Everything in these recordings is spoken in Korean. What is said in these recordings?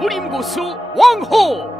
무림고수 왕호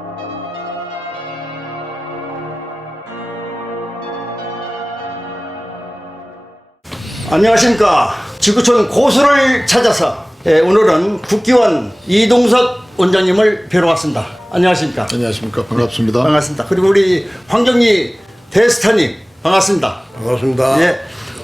안녕하십니까. 지구촌 고수를 찾아서 예, 오늘은 국기원 이동석 원장님을 뵈러 왔습니다. 안녕하십니까. 안녕하십니까 반갑습니다. 반갑습니다. 그리고 우리 황정리 대스타님 반갑습니다. 반갑습니다. 예,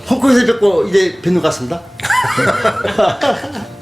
홍콩에서 뵙고 이제 뵙는 것 같습니다.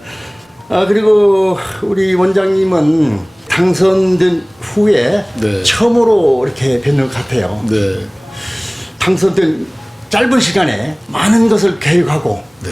아, 그리고 우리 원장님은 당선된 후에 네. 처음으로 이렇게 뵙는 것 같아요. 네, 당선된 짧은 시간에 많은 것을 계획하고 네,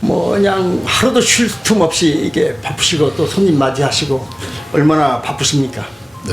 뭐 그냥 하루도 쉴 틈 없이 이게 바쁘시고 또 손님 맞이하시고 얼마나 바쁘십니까? 네.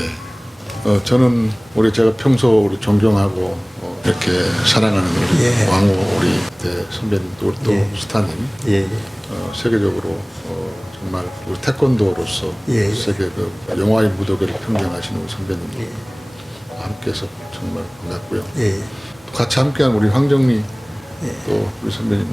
어, 저는 우리 제가 평소 우리 존경하고 어, 이렇게 사랑하는 우리 예. 왕호 우리 네, 선배님 우리 또 예. 스타님 예, 예. 어, 세계적으로 어, 정말 우리 태권도로서 예, 예. 세계 그 영화의 무더기를 평정하시는 우리 선배님 예. 함께해서 정말 반갑고요. 예, 같이 함께한 우리 황정리 또 우리 선배님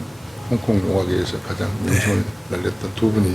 홍콩 영화계에서 가장 명성을 날렸던 두 분이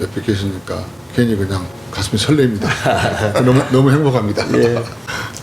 옆에 계시니까 괜히 그냥 가슴이 설레입니다. 너무 너무 행복합니다. 예.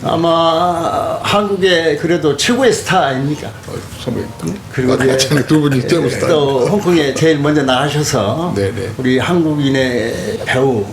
아마 한국의 그래도 최고의 스타 아닙니까? 어, 선배님. 그리고 아, 같이 두 분이 최고 스타. 또 홍콩에 제일 먼저 나가셔서 네네. 우리 한국인의 배우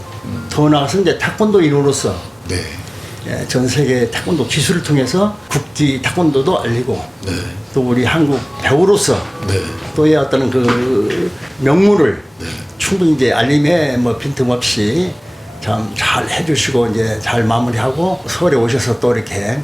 더 나아가서 이제 태권도 인으로서 네, 예, 전 세계 태권도 기술을 통해서 국기 태권도도 알리고 네, 또 우리 한국 배우로서 네, 또의 어떤 그 명물을 네. 충분히 이제 알림에 뭐 빈틈없이 참 잘 해주시고 이제 잘 마무리하고 서울에 오셔서 또 이렇게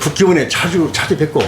국기원에 자주 자주 뵙고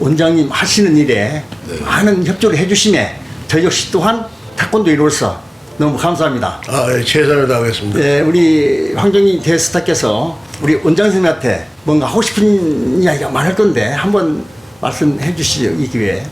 원장님 하시는 일에 네. 많은 협조를 해주심에 저 역시 또한 태권도 인으로서 너무 감사합니다. 아, 예, 최선을 다하겠습니다. 네, 우리 황정희 대스타께서 우리 원장 선생님한테 뭔가 하고 싶은 이야기가 많을 건데 한번 말씀해 주시죠 이 기회에.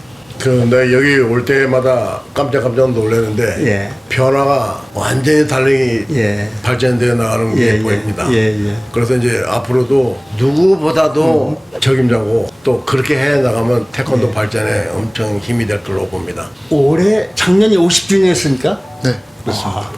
그, 내가 여기 올 때마다 깜짝깜짝 놀라는데, 예. 변화가 완전히 달리 예. 발전되어 나가는 게 예, 예. 보입니다. 예, 예. 그래서 이제 앞으로도 누구보다도 적임자고 또 그렇게 해 나가면 태권도 예. 발전에 엄청 힘이 될 걸로 봅니다. 올해 작년이 50주년이었으니까 네, 그렇습니다.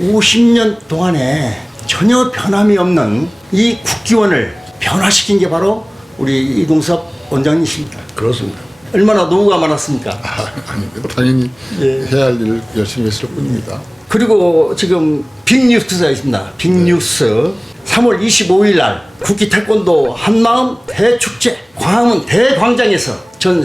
50년 동안에 전혀 변함이 없는 이 국기원을 변화시킨 게 바로 우리 이동섭 원장님이십니다. 그렇습니다. 얼마나 노고가 많았습니까? 아, 아니, 당연히 예. 해야 할 일을 열심히 했을 뿐입니다. 그리고 지금 빅뉴스가 있습니다. 빅뉴스 3월 25일 날 국기 태권도 한마음 대축제 광화문 대광장에서 전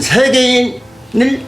세계인을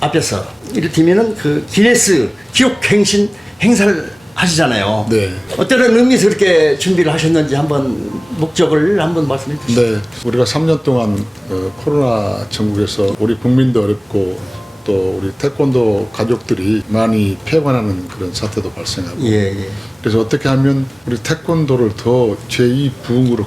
앞에서 이를테면은 그 기네스 기록행신 행사를 하시잖아요. 네. 어떤 의미에서 그렇게 준비를 하셨는지 한번 목적을 한번 말씀해 주시죠. 네, 우리가 3년 동안 어, 코로나 전국에서 우리 국민도 어렵고 또 우리 태권도 가족들이 많이 폐관하는 그런 사태도 발생하고 예, 예. 그래서 어떻게 하면 우리 태권도를 더 제2 부흥으로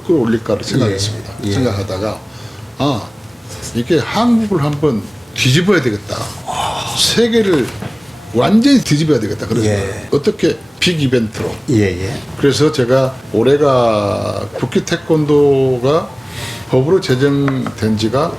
끌어올릴까를 생각했습니다. 예. 생각하다가 아 이게 한국을 한번 뒤집어야 되겠다. 세계를 완전히 뒤집어야 되겠다. 그래서 예. 어떻게 빅 이벤트로 예, 예. 그래서 제가 올해가 국기 태권도가 법으로 제정된 지가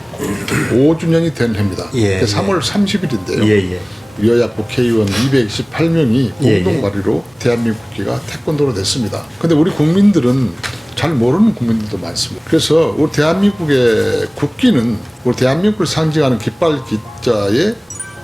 5주년이 된 해입니다. 예, 그게 3월 30일인데요. 예, 예. 여야 국회의원 228명이 예, 공동 예. 발의로 대한민국 국기가 태권도로 됐습니다. 근데 우리 국민들은 잘 모르는 국민들도 많습니다. 그래서 우리 대한민국의 국기는 우리 대한민국을 상징하는 깃발 기자의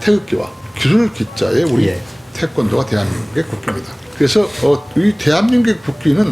태극기와 기술 기자의 우리 예. 태권도가 대한민국의 국기입니다. 그래서 어, 이 대한민국의 국기는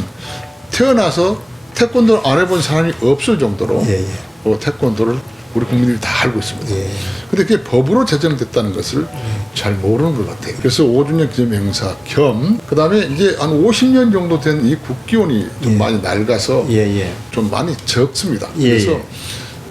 태어나서 태권도를 안 해본 사람이 없을 정도로 예, 예. 어, 태권도를 우리 국민들이 다 알고 있습니다. 예. 근데 그게 법으로 제정됐다는 것을 잘 모르는 것 같아요. 그래서 5주년 기념 행사 겸, 그 다음에 이제 한 50년 정도 된 이 국기원이 좀 예. 많이 낡아서 예, 예. 좀 많이 적습니다. 예, 그래서 예.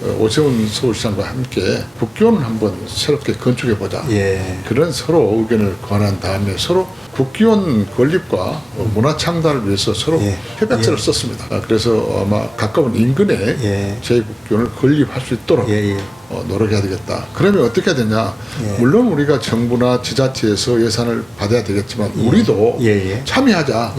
어, 오세훈 서울시장과 함께 국기원을 한번 새롭게 건축해 보자. 예. 그런 서로 의견을 권한 다음에 서로 국기원 건립과 어, 문화 창달을 위해서 서로 예. 협약서를 예. 썼습니다. 아, 그래서 아마 가까운 인근에 예. 제 국기원을 건립할 수 있도록 예, 예. 어, 노력해야 되겠다. 그러면 어떻게 해야 되냐? 예. 물론 우리가 정부나 지자체에서 예산을 받아야 되겠지만 우리도 예, 예. 참여하자.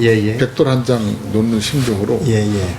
예, 예. 백돌 한 장 놓는 심정으로 예, 예.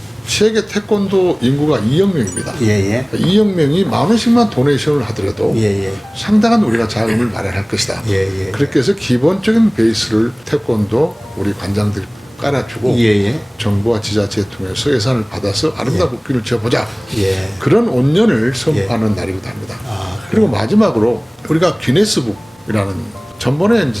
세계 태권도 인구가 2억 명입니다. 예, 예. 2억 명이 만 원씩만 도네이션을 하더라도 예, 예. 상당한 우리가 자금을 마련할 것이다. 예, 예. 그렇게 해서 기본적인 베이스를 태권도 우리 관장들이 깔아주고 예, 예. 정부와 지자체 통해서 예산을 받아서 아름다운 국기를 지어보자. 예. 그런 온년을 선포하는 날이기도 합니다. 아, 그리고 마지막으로 우리가 기네스북이라는 전번에 이제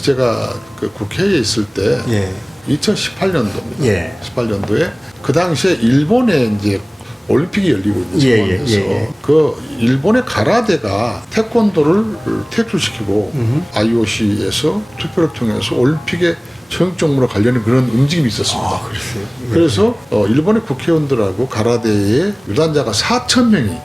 제가 그 국회에 있을 때 예. 2018년도입니다. 예. 18년도에 그 당시에 일본에 이제 올림픽이 열리고 있는 예, 상황에서 예, 예. 그 일본의 가라데가 태권도를 퇴출시키고 IOC에서 투표를 통해서 올림픽에 정적으로 가려는 그런 움직임이 있었습니다. 아, 그랬어요. 그래서 어, 일본의 국회의원들하고 가라데의 유단자가 4천 명이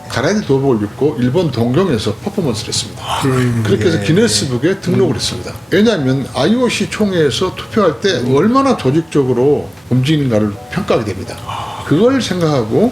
가라데 도복을 입고 일본 동경에서 퍼포먼스를 했습니다. 그렇게 해서 기네스북에 등록을 했습니다. 왜냐하면 IOC 총회에서 투표할 때 얼마나 조직적으로 움직이는가를 평가하게 됩니다. 그걸 생각하고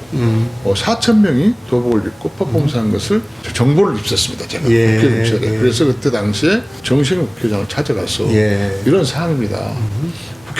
어, 4천 명이 도복을 입고 퍼포먼스한 것을 정보를 입었습니다. 제가 예, 국회의원실에. 예. 그래서 그때 당시에 정세균 국회의장을 찾아가서 예. 이런 사항입니다.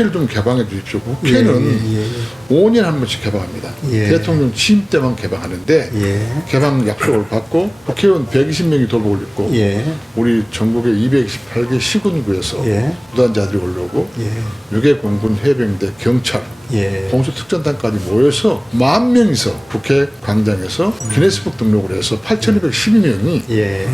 국회를 좀 개방해 주십시오. 국회는 예, 예, 5년에 한 번씩 개방합니다. 예. 대통령 취임 때만 개방하는데 예. 개방 약속을 받고 국회의원 120명이 도복을 입고 예. 우리 전국의 228개 시군구에서 예. 무단자들이 올라오고 예. 유괴 공군 해병대 경찰 예. 공수 특전단까지 모여서 만 명이서 국회 광장에서 기네스북 등록을 해서 8,212명이 예.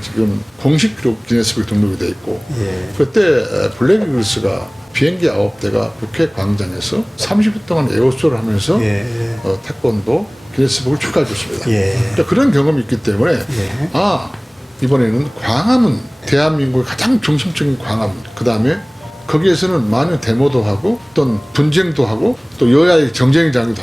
지금 공식 기록 기네스북 등록이 돼 있고 예. 그때 에, 블랙 이글스가 비행기 아홉 대가 국회 광장에서 30분 동안 에어쇼를 하면서 예. 어, 태권도 기네스북을 축하해 줬습니다. 예. 그러니까 그런 경험이 있기 때문에 예. 아 이번에는 광화문 대한민국의 가장 중심적인 광화문 그 다음에 거기에서는 많은 데모도 하고 어떤 분쟁도 하고 또 여야의 정쟁의 장기도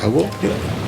하고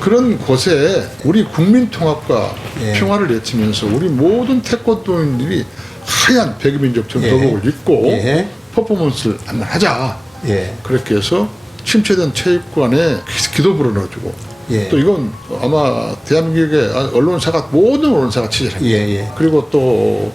그런 곳에 우리 국민 통합과 예. 평화를 외치면서 우리 모든 태권도인들이 하얀 백유민족 예. 정도복을 입고 예. 퍼포먼스를 하자 예. 그렇게 해서 침체된 체육관에 기- 기도부를 넣어주고 예. 또 이건 아마 대한민국의 언론사가 모든 언론사가 취재를 합니다. 예, 예. 그리고 또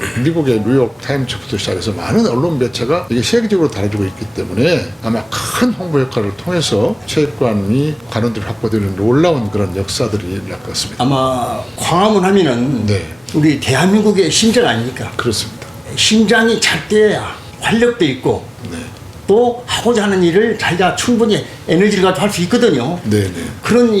미국의 뉴욕 타임즈부터 시작해서 많은 언론 매체가 이게 세계적으로 다뤄지고 있기 때문에 아마 큰 홍보 효과를 통해서 체육관이 관원들이 확보되는 놀라운 그런 역사들이 일어날 것 같습니다. 아마 광화문 하면은 네. 우리 대한민국의 심장 아닙니까? 그렇습니다. 심장이 잘 때야 활력도 있고 네. 또 하고자 하는 일을 자기가 충분히 에너지를 가지고 할 수 있거든요. 네 네. 그런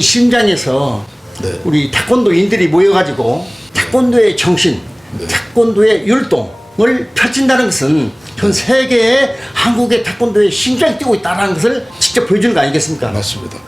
심장에서 네. 우리 태권도인들이 모여가지고 태권도의 정신, 네. 태권도의 율동을 펼친다는 것은 전 세계에 한국의 태권도의 심장이 뛰고 있다는 것을 직접 보여주는 거 아니겠습니까? 맞습니다.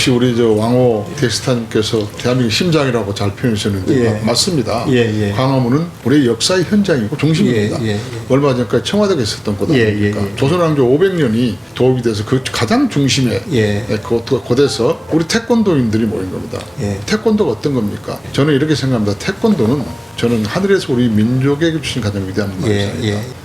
혹시 우리 저 왕호 대스타님께서 대한민국 심장이라고 잘 표현하셨는데 예. 마- 맞습니다. 예, 예. 광화문은 우리 역사의 현장이고 중심입니다. 예, 예, 예. 얼마 전까지 청와대가 있었던 곳 예, 아닙니까? 예, 예. 조선왕조 500년이 도읍이 돼서 그 가장 중심에 예. 그 곳에서 우리 태권도인들이 모인 겁니다. 예. 태권도가 어떤 겁니까? 저는 이렇게 생각합니다. 태권도는 저는 하늘에서 우리 민족에게 주신 가장 위대한 예, 문화입니다. 예.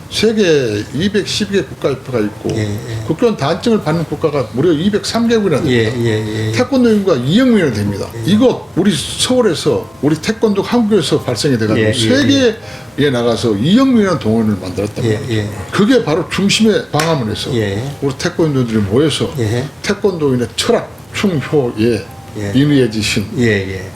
세계 210개 국가협회가 있고 예, 예. 국교원 단증을 받는 국가가 무려 203개국이나 됩니다. 예, 예, 예. 태권도 인구가 2억 명이 됩니다. 이것 우리 서울에서 우리 태권도 한국에서 발생이 돼가지고 예, 예, 세계에 나가서 2억 명이라는 동원을 만들었단 예, 말이죠. 예. 그게 바로 중심의 광화문에서 예. 우리 태권도인들이 모여서 예. 태권도인의 철학, 충효예, 예. 인의의 지신, 예, 예.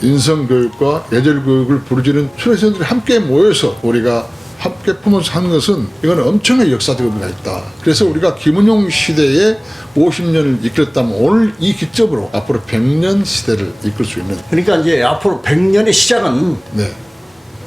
인성교육과 예절교육을 부르짖는 수레선들이 함께 모여서 우리가 퍼포먼스 하는 것은 이건 엄청난 역사적 의미가 있다. 그래서 우리가 김은용 시대에 50년을 이끌었다면 오늘 이 기점으로 앞으로 100년 시대를 이끌 수 있는 그러니까 이제 앞으로 100년의 시작은 네.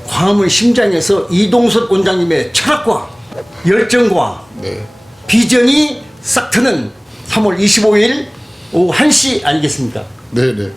광화문 심장에서 이동섭 원장님의 철학과 열정과 네. 비전이 싹 트는 3월 25일 오후 1시 아니겠습니까? 네, 네.